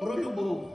про любов.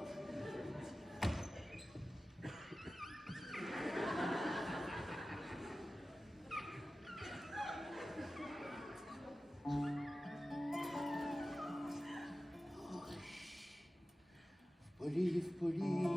В полі, в полі,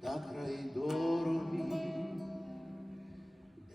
та край дорогі,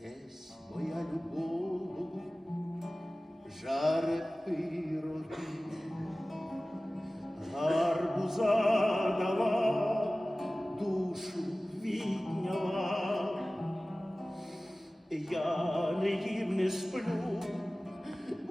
десь моя любов, жаре Я не їм не сплю,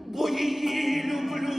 бо її люблю.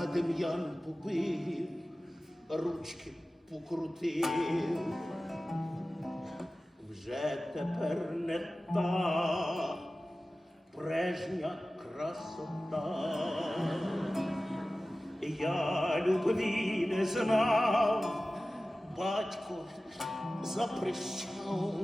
А Дем'ян побив, ручки покрутив. Вже тепер не та прежня красота. Я любві не знав, батько запрещав.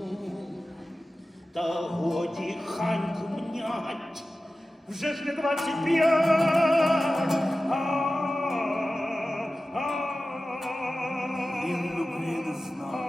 Та годі ханьку мнять, вже ж не двадцять п'ять. Він любви не знав.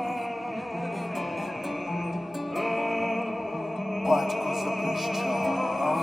Батько запрещав.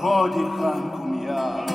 Годі ханьку м'ять.